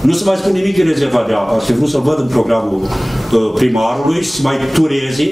Nu se mai spun nimic în rezerva de apă. Aș fi vrut să văd în programul uh, primarului și să mai turezi,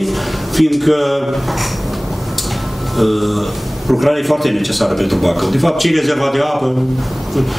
fiindcă uh, lucrarea e foarte necesară pentru Bacău. De fapt, ce rezerva de apă,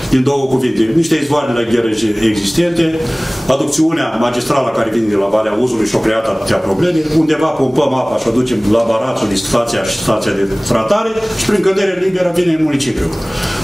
din două cuvinte, niște izvoare la ghereje existente, aducțiunea magistrală care vine de la Valea Uzului și-o creat atâtea probleme, undeva pompăm apa și o ducem la barațul de stația și stația de tratare și prin cădere liberă vine în municipiu.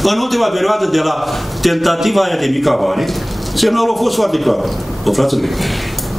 În ultima perioadă, de la tentativa aia de Micavani, semnalul a fost foarte clar. O frață mea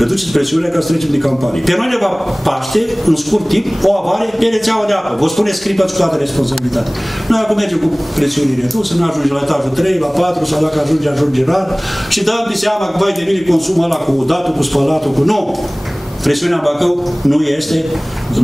reduceți presiunea ca să trecem de campanie. Pe noi ne va paște, în scurt timp, o avare pe rețeaua de apă. Vă spune scripăți cu toată responsabilitatea. Noi acum mergem cu presiuni reduse, nu ajunge la etajul 3, la 4 sau dacă ajunge, ajunge rar și dăm de seama că vai de mine consumă ăla cu datul, cu spălatul, cu nu. Presiunea în Bacău nu este,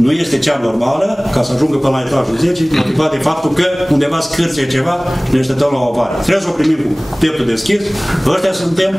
nu este cea normală, ca să ajungă până la etajul 10, motivat de faptul că undeva scârție ceva și ne așteptăm la o avare. Trebuie să o primim cu pieptul deschis, ăștia suntem,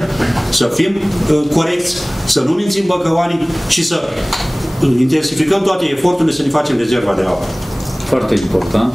să fim uh, corecți, să nu mințim băcăoanii și să uh, intensificăm toate eforturile să ne facem rezerva de apă. Foarte important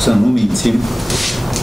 să nu mințim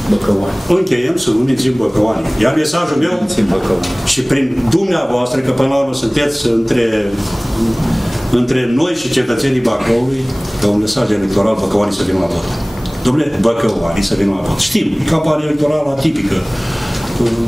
Băcăoani. Încheiem să nu mințim Băcăoani. Iar mesajul meu, mințim Băcăoani. și prin dumneavoastră, că până la urmă sunteți între, între noi și cetățenii Bacăului, ca un mesaj electoral, Băcăoanii să vină la vot. Domnule, Băcăoanii să vină la vot. Știm, campania electorală atipică,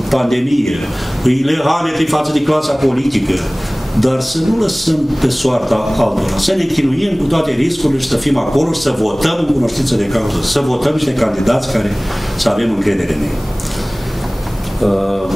pandemie, îi lehanete față de clasa politică, dar să nu lăsăm pe soarta altora, să ne chinuim cu toate riscurile și să fim acolo și să votăm în cunoștință de cauză, să votăm niște candidați care să avem încredere în ei. Uh,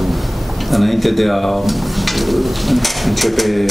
înainte de a uh, începe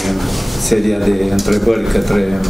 seria de întrebări către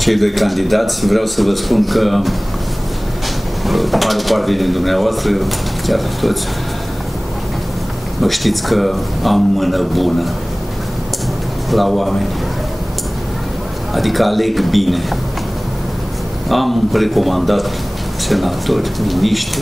cei doi candidați, vreau să vă spun că uh, mare parte din dumneavoastră, chiar toți, nu știți că am mână bună la oameni. Adică aleg bine. Am recomandat senatori, miniștri,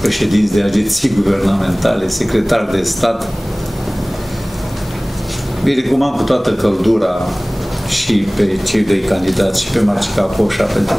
președinți de agenții guvernamentale, secretari de stat. Îi recomand cu toată căldura și pe cei doi candidați și pe Marcica Coșa pentru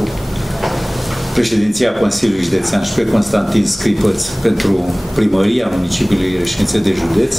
președinția Consiliului Județean și pe Constantin Scripăț pentru primăria municipiului Reșințe de Județ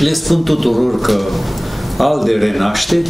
și le spun tuturor că ALDE renaște,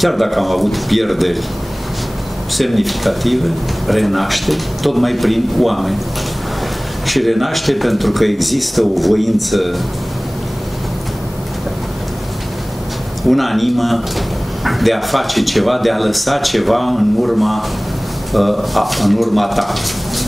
chiar dacă am avut pierderi semnificative, renaște, tocmai prin oameni. Și renaște pentru că există o voință unanimă de a face ceva, de a lăsa ceva în urma, uh, în urma ta.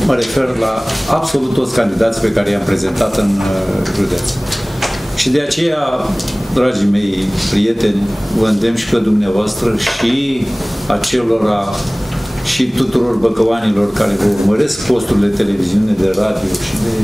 Mă refer la absolut toți candidații pe care i-am prezentat în uh, județ. Și de aceea, dragii mei prieteni, vă îndemn și pe dumneavoastră și acelora și tuturor băcăoanilor care vă urmăresc posturile televiziune, de radio și, de,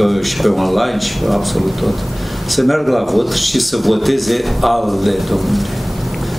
uh, și pe online și pe absolut tot, să meargă la vot și să voteze ALDE, domnule.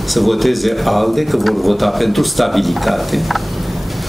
Să voteze ALDE, că vor vota pentru stabilitate,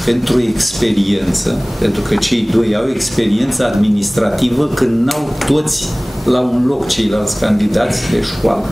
pentru experiență, pentru că cei doi au experiență administrativă când n-au toți la un loc ceilalți candidați de școală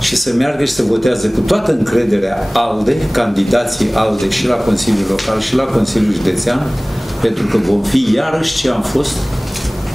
și să meargă și să votează cu toată încrederea ALDE, candidații ALDE și la Consiliul Local și la Consiliul Județean, pentru că vom fi iarăși ce am fost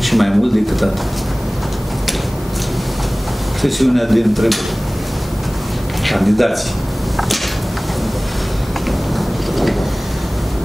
și mai mult decât atât. Sesiunea de întrebări. Candidații.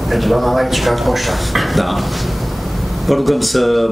Pentru doamna Maricica Coșa. Da. Vă rugăm să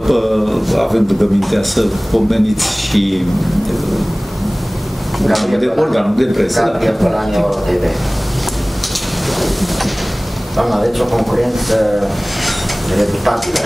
avem rugămintea să pomeniți și organul de, organul de presă. Gabriel da. Pălani, TV. Doamna, aveți o concurență redutabilă.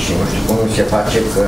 Și nu știu cum se face că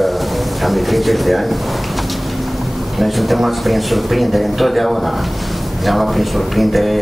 am de 30 de ani noi suntem luați prin surprindere întotdeauna. Ne-am luat prin surprindere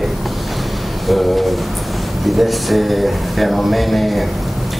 uh, diverse fenomene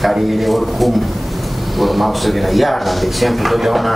care ele oricum urmau să vină. Iarna, de exemplu, totdeauna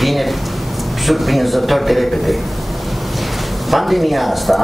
vine surprinzător de repede. Pandemia asta,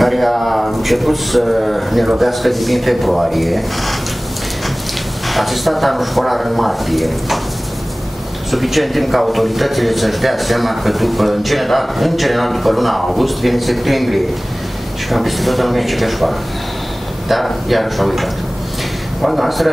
care a început să ne lovească din februarie, a testat anul școlar în martie, suficient timp ca autoritățile să-și dea seama că după, în general, în general după luna august vine septembrie și cam peste toată lumea ce pe școală. Dar iarăși a uitat. Oana noastră,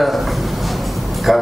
ca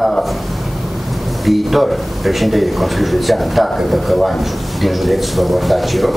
viitor președinte de Consiliul Județean, dacă Băcăvani din județ vă vor da Ciro,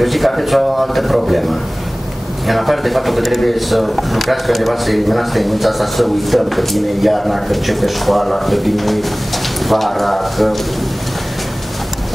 eu zic că aveți o altă problemă. În afară de faptul că trebuie să lucrați pe undeva să eliminați tendința asta, să uităm că vine iarna, că începe școala, că vine vara, că...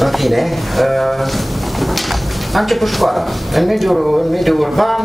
În fine, uh, a început școala. În mediul, în mediul urban,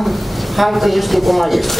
hai că este cum mai este.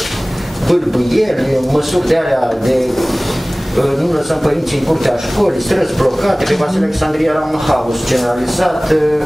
Bâlbâieri, măsuri de alea de uh, nu lăsăm părinții în curtea școlii, străzi blocate, pe Vasile Alexandria era un haos generalizat, uh,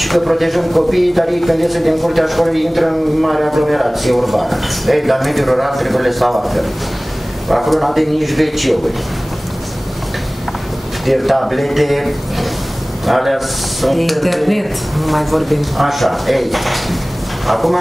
și că protejăm copiii, dar ei când iese din curtea școlii intră în mare aglomerație urbană. Ei, dar mediul rural trebuie le stau altfel. Acolo nu avem nici wc de tablete, alea sunt... De internet, nu mai vorbim. Așa, ei. Acum,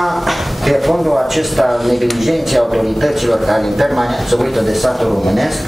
pe fondul acesta al neglijenței autorităților care în permanență uită de satul românesc,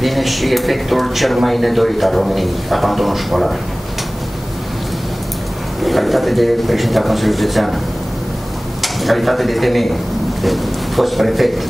vine și efectul cel mai nedorit al României, abandonul școlar. Calitate de președinte al Consiliului Județean, calitate de femeie, de fost prefect.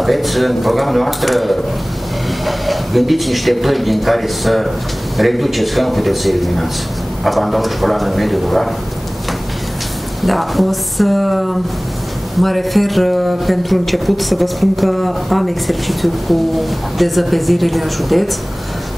Aveți în programul noastră, gândiți niște plăi din care să reduceți, că nu puteți să eliminați abandonul școlar în mediul rural? Da, o să Mă refer uh, pentru început să vă spun că am exercițiu cu dezăpezirile în județ,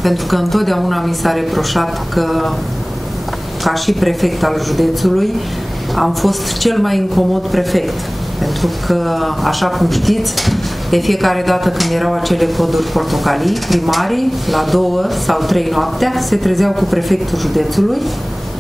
pentru că întotdeauna mi s-a reproșat că, ca și prefect al județului, am fost cel mai incomod prefect, pentru că, așa cum știți, de fiecare dată când erau acele coduri portocalii, primarii, la două sau trei noaptea, se trezeau cu prefectul județului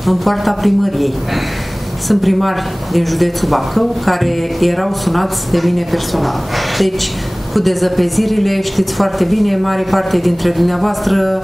în poarta primăriei. Sunt primari din județul Bacău care erau sunați de mine personal. Deci, cu dezăpezirile, știți foarte bine, mare parte dintre dumneavoastră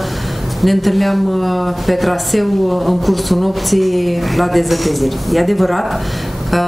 ne întâlneam uh, pe traseu uh, în cursul nopții la dezăpeziri. E adevărat că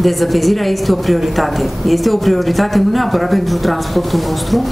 dezăpezirea este o prioritate. Este o prioritate nu neapărat pentru transportul nostru,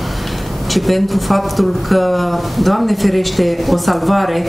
ci pentru faptul că, Doamne ferește, o salvare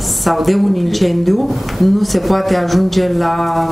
sau de un incendiu, nu se poate ajunge la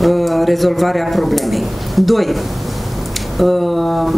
uh, rezolvarea problemei. 2. Uh,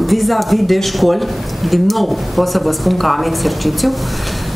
vis-a-vis -vis de școli, din nou pot să vă spun că am exercițiu,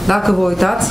dacă vă uitați,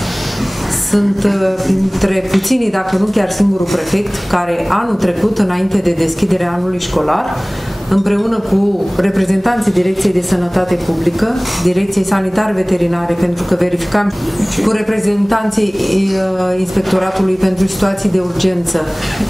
sunt uh, între puținii, dacă nu chiar singurul prefect, care anul trecut, înainte de deschiderea anului școlar, împreună cu reprezentanții Direcției de Sănătate Publică, Direcției Sanitar-Veterinare, pentru că verificam cu reprezentanții uh, Inspectoratului pentru Situații de Urgență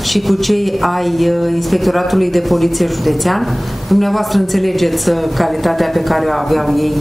și cu cei ai uh, Inspectoratului de Poliție Județean. Dumneavoastră înțelegeți uh, calitatea pe care o aveau ei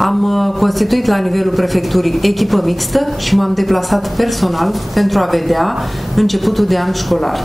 am constituit la nivelul prefecturii echipă mixtă și m-am deplasat personal pentru a vedea începutul de an școlar.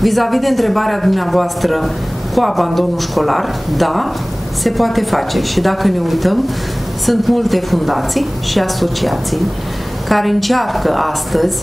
Vis-a-vis -vis de întrebarea dumneavoastră cu abandonul școlar, da, se poate face și dacă ne uităm, sunt multe fundații și asociații care încearcă astăzi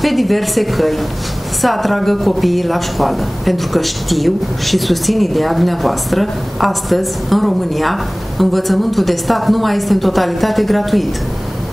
pe diverse căi să atragă copiii la școală. Pentru că știu și susțin ideea dumneavoastră, astăzi, în România, învățământul de stat nu mai este în totalitate gratuit.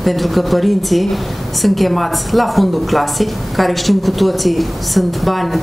Pentru că părinții sunt chemați la fondul clasei, care știm cu toții sunt bani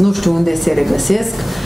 nu știu unde se regăsesc, Uh,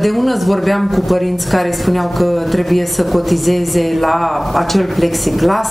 de ună vorbeam cu părinți care spuneau că trebuie să cotizeze la acel plexiglas,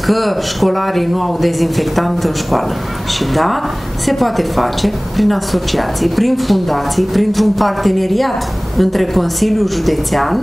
că școlarii nu au dezinfectant în școală. Și da, se poate face prin asociații, prin fundații, printr-un parteneriat între Consiliul Județean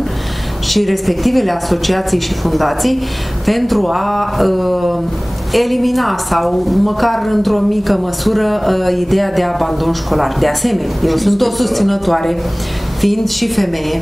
și respectivele asociații și fundații pentru a uh, elimina sau măcar într-o mică măsură uh, ideea de abandon școlar. De asemenea, eu sunt o susținătoare, fiind și femeie,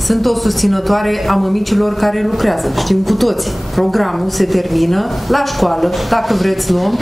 sunt o susținătoare a mămicilor care lucrează. Știm cu toți. Programul se termină la școală, dacă vreți luăm,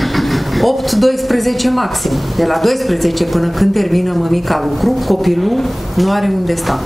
8-12 maxim. De la 12 până când termină mămica lucru, copilul nu are unde sta.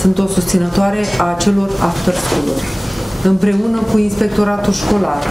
Sunt o susținătoare a acelor after school împreună cu inspectoratul școlar,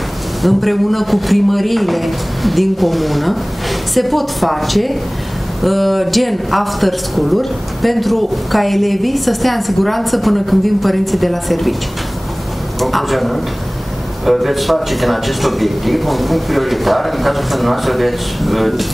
împreună cu primăriile din comună, se pot face uh, gen after school-uri pentru ca elevii să stea în siguranță până când vin părinții de la serviciu. Concluzionând, uh, veți face din acest obiectiv un punct prioritar în cazul când noastră veți...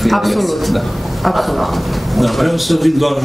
Uh, Absolut. Da. Absolut. Da, vreau să vin doar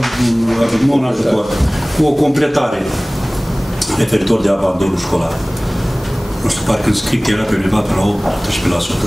un ajutor cu o completare referitor de abandonul școlar nu știu, parcă în script era pe undeva pe la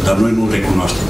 18%, dar noi nu recunoaștem.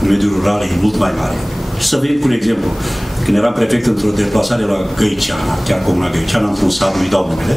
În mediul rural e mult mai mare. Și să vin cu un exemplu. Când eram prefect într-o deplasare la Găiceana, chiar comuna Găiceana, într-un sat, nu-i dau numele,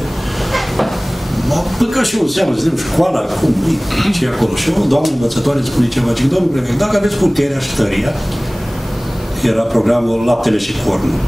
m-a băgat și eu în seamă, zicem, școala, cum, ce e acolo? Și o doamnă învățătoare spune ceva, zic, domnul prefect, dacă aveți puterea și tăria, era programul Laptele și Cornul.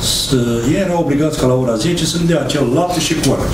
Să, ei erau obligați ca la ora 10 să dea acel lapte și corn.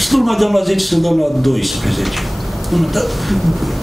Și nu mai dăm la 10, să dăm la 12. Dom'le, dar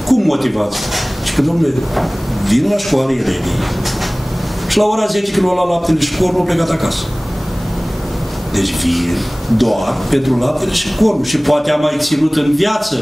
cum motivați? Și că, domnule, vin la școală elevii și la ora 10 când au luat laptele și cornul, au plecat acasă. Deci vin doar pentru laptele și cornul. Și poate am mai ținut în viață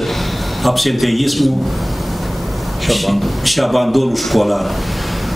absenteismul și, abandon. și abandonul școlar.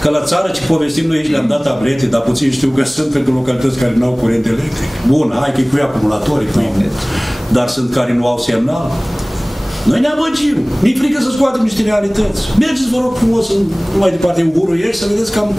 Că la țară ce povestim noi aici le-am dat tablete, dar puțin știu că sunt pentru localități care nu au curent electric. Bun, hai că cu acumulatori, cu dar sunt care nu au semnal. Noi ne amăgim. Mi-e frică să scoatem niște realități. Mergeți, vă rog frumos, în, mai departe în Buruiești, să vedeți cam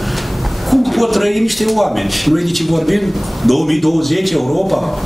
cum pot trăi niște oameni. Și noi de ce vorbim? 2020, Europa?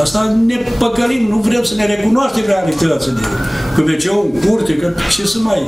Asta ne păcălim, nu vrem să ne recunoaștem realitățile. Că wc în curte, că ce să mai...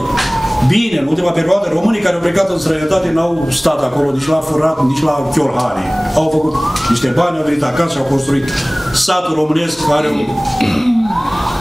Bine, în ultima perioadă, românii care au plecat în străinătate n-au stat acolo nici la furat, nici la chiorhane. Au făcut niște bani, au venit acasă și au construit satul românesc care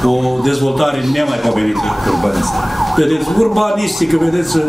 o dezvoltare nemaipomenită. Urbanistică. Vedeți, urbanistică, vedeți, uh,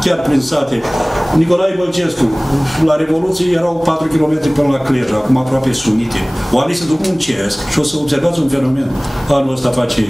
chiar prin sate. Nicolae Bălcescu, la Revoluție erau 4 km până la Cluj, acum aproape sunite. Oamenii se duc muncesc și o să observați un fenomen. Anul ăsta face,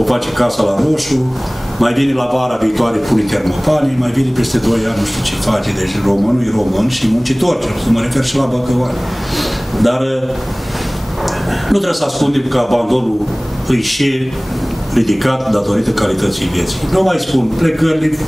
o face casa la roșu, mai vine la vara viitoare, pune termopane, mai vine peste 2 ani, nu știu ce face. Deci românul e român și muncitor, să mă refer și la Băcăoani. Dar uh, nu trebuie să ascundem că abandonul îi și ridicat datorită calității vieții. Nu mai spun, plecările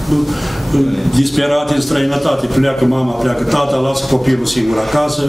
disperate în străinătate, pleacă mama, pleacă tata, lasă copilul singur acasă,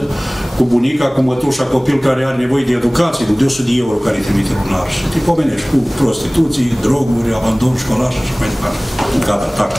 cu bunica, cu mătușa, copil care are nevoie de educație, de 200 de euro care îi trimite lunar. Și te pomenești cu prostituții, droguri, abandon școlar și așa mai departe. Gata, tac.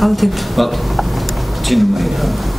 Alte. Cine mai e?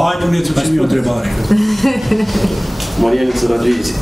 Hai, puneți-mi și mie o întrebare. Marian Țărăduiți.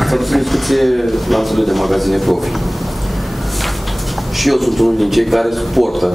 Ați adus în discuție lanțurile de magazine profi. Și eu sunt unul din cei care suportă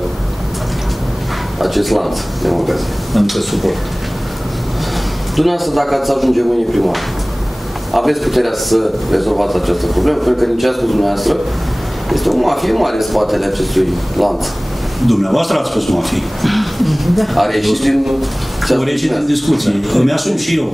acest lanț de magazine. Încă suport. Dumneavoastră, dacă ați ajunge mâine primar, aveți puterea să rezolvați această problemă, pentru că din ce a spus dumneavoastră, este o mafie mare în spatele acestui lanț. Dumneavoastră ați spus mafie. A reieșit din... O reieșit din discuție. Îmi asum și eu.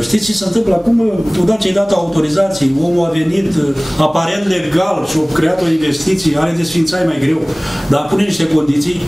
Știți ce se întâmplă acum? Odată ce ai dat autorizații, omul a venit aparent legal și a creat o investiție, are desfințai mai greu, dar pune niște condiții.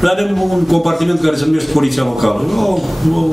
Noi avem un compartiment care se numește Poliția Locală. O, o,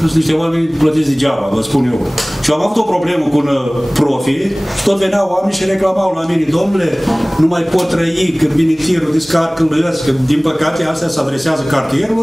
sunt niște oameni plătiți degeaba, vă spun eu. Și am avut o problemă cu un uh, profi și tot veneau oameni și reclamau la mine, domnule, nu mai pot trăi când vine tirul, discarcă că din păcate astea se adresează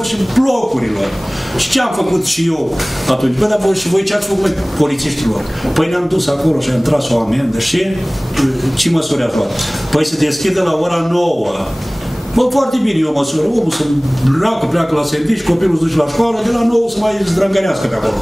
cartierilor și blocurilor. Și ce am făcut și eu atunci? Bă, dar voi și voi ce ați făcut polițiștilor? Păi ne-am dus acolo și am tras o amendă și ce măsuri ați luat? Păi se deschide la ora 9. Bă, foarte bine eu măsură. Omul să pleacă, pleacă la servici, copilul se duce la școală, de la 9 să mai zdrângănească pe acolo.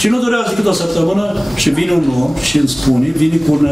Și nu durează decât o săptămână și vine un om și îmi spune, vine cu un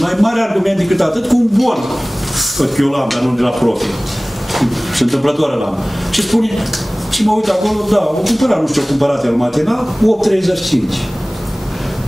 mai mare argument decât atât, cu un bon. Că eu l-am, dar nu de la profi. Și întâmplător l-am. Și spune, și mă uit acolo, da, o cumpărat, nu știu, cumpărat el matinal, 8,35.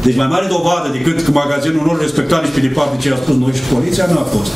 Deci mai mare dovadă decât că magazinul nu respecta nici pe departe ce a spus noi și poliția, n-a fost.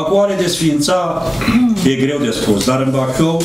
Acum are desfința, e greu de spus, dar în Bacău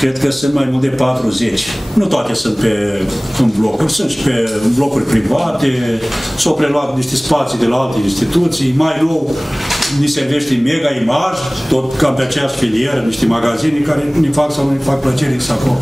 cred că sunt mai mult de 40. Nu toate sunt pe în blocuri, sunt și pe blocuri private, s-au preluat niște spații de la alte instituții, mai nou ni servește mega imaj, tot cam pe aceeași filieră, niște magazine care ne fac sau nu ne fac plăcere să acolo.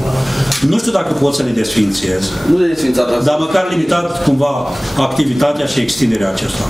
Nu știu dacă pot să le desfințez. Nu le desfințat, dar măcar limitat cumva activitatea și extinderea acestora.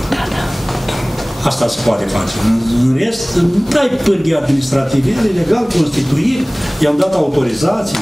Asta se poate face. În rest, nu ai pârghii administrative, el e legal constituit, i-am dat autorizații,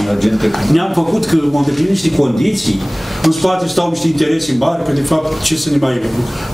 ne-am făcut că am îndeplinit niște condiții, în spate stau niște interese mari, că de fapt ce să ne mai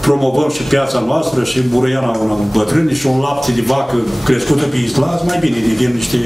promovăm și piața noastră și Bureiana una bătrâni și un lapte de vacă crescută pe islas, mai bine devin niște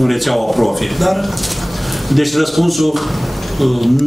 în rețeaua profi. Dar, deci răspunsul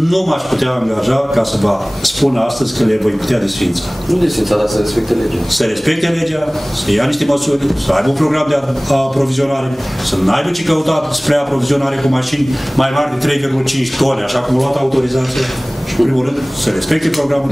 nu m-aș putea angaja ca să vă spun astăzi că le voi putea desfința. Nu desfința, dar să respecte legea. Să respecte legea, să ia niște măsuri, să aibă un program de aprovizionare, să nu aibă ce căuta spre aprovizionare cu mașini mai mari de 3,5 tone, așa cum a luat autorizația. Și, în primul rând, să respecte programul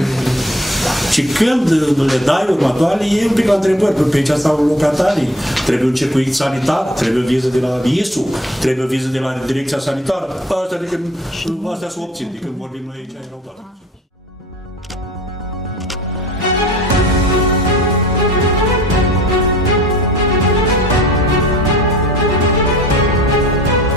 și când le dai următoarele, e un pic la întrebări, pe aici stau locatarii, trebuie un circuit sanitar, trebuie viză de la ISU, trebuie viză de la Direcția Sanitară. Asta, adică, astea sunt opțiuni, de când vorbim noi aici, erau toate.